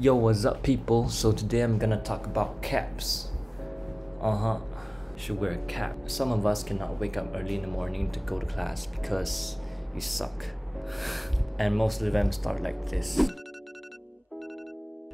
Yo, what's up people? So today I'm gonna talk about caps. Uh-huh. Should wear a cap. Some of us cannot wake up early in the morning to go to class because you suck. and most of them start like this.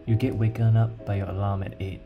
You get waken up by your alarm at 8.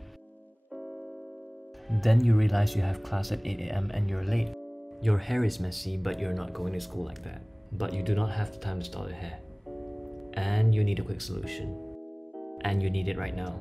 Then you realize you have class at 8 am and you're late. Your hair is messy but you're not going to school like that. But you do not have the time to style your hair. And you need a quick solution. And you need it right now.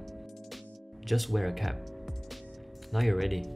Just wear a cap. Now you're ready.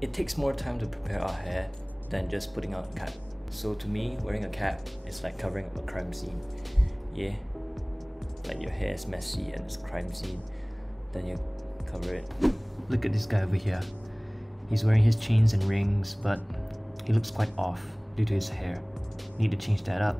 It takes more time to prepare our hair than just putting on a cap. So to me, wearing a cap is like covering up a crime scene. Yeah, like your hair is messy and it's a crime scene, then you cover it. Look at this guy over here. He's wearing his chains and rings, but he looks quite off due to his hair. Need to change that up.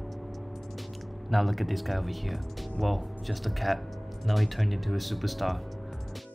Now look at this guy over here. Whoa, just a cap. Now he turned into a superstar.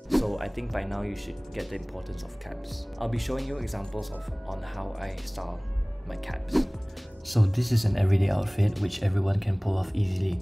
So I think by now you should get the importance of caps. I'll be showing you examples of on how I style my caps. So this is an everyday outfit which everyone can pull off easily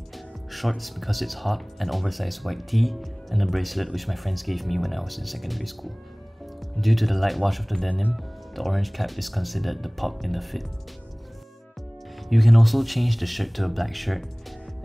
shorts because it's hot, an oversized white tee, and a bracelet which my friends gave me when I was in secondary school. Due to the light wash of the denim, the orange cap is considered the pop in the fit. You can also change the shirt to a black shirt.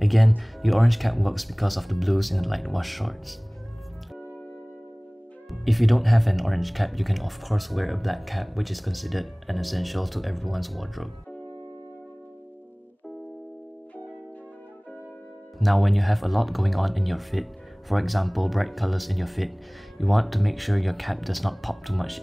Again, the orange cap works because of the blues in the light wash shorts. If you don't have an orange cap, you can of course wear a black cap which is considered an essential to everyone's wardrobe. Now when you have a lot going on in your fit, for example bright colors in your fit, you want to make sure your cap does not pop too much.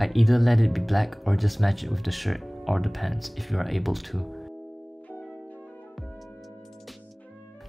I'd either let it be black or just match it with the shirt or the pants if you are able to.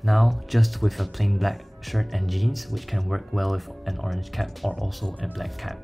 Now, just with a plain black shirt and jeans which can work well with an orange cap or also a black cap.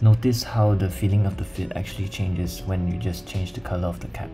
Notice how the feeling of the fit actually changes when you just change the color of the cap.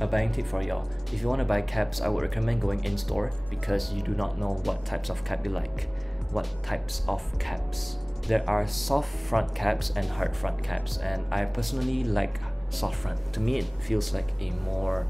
a buying tip for y'all. If you want to buy caps, I would recommend going in-store because you do not know what types of cap you like. What types of caps. There are soft front caps and hard front caps and I personally like soft front. To me it feels like a more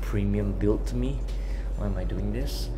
premium build to me. Why am I doing this?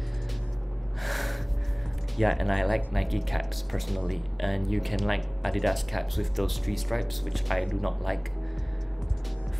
yeah and I like Nike caps personally and you can like Adidas caps with those three stripes which I do not like.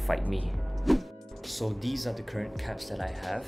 Fight me. So these are the current caps that I have.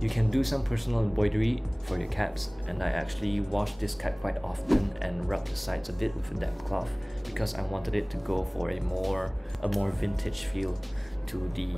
You can do some personal embroidery for your caps and I actually wash this cap quite often and rub the sides a bit with a damp cloth because I wanted it to go for a more a more vintage feel to the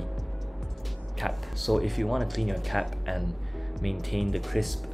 cap. So if you want to clean your cap and maintain the crisp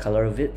color of it,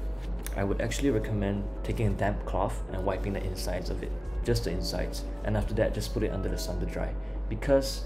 I would actually recommend taking a damp cloth and wiping the insides of it, just the insides, and after that just put it under the sun to dry because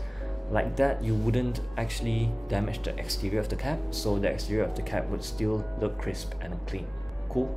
like that you wouldn't actually damage the exterior of the cap so the exterior of the cap would still look crisp and clean. Cool.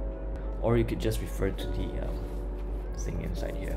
Or you could just refer to the um, thing inside here.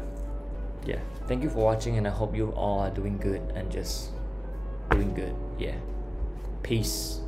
Yeah. Thank you for watching and i hope you all are doing good and just doing good. Yeah. Peace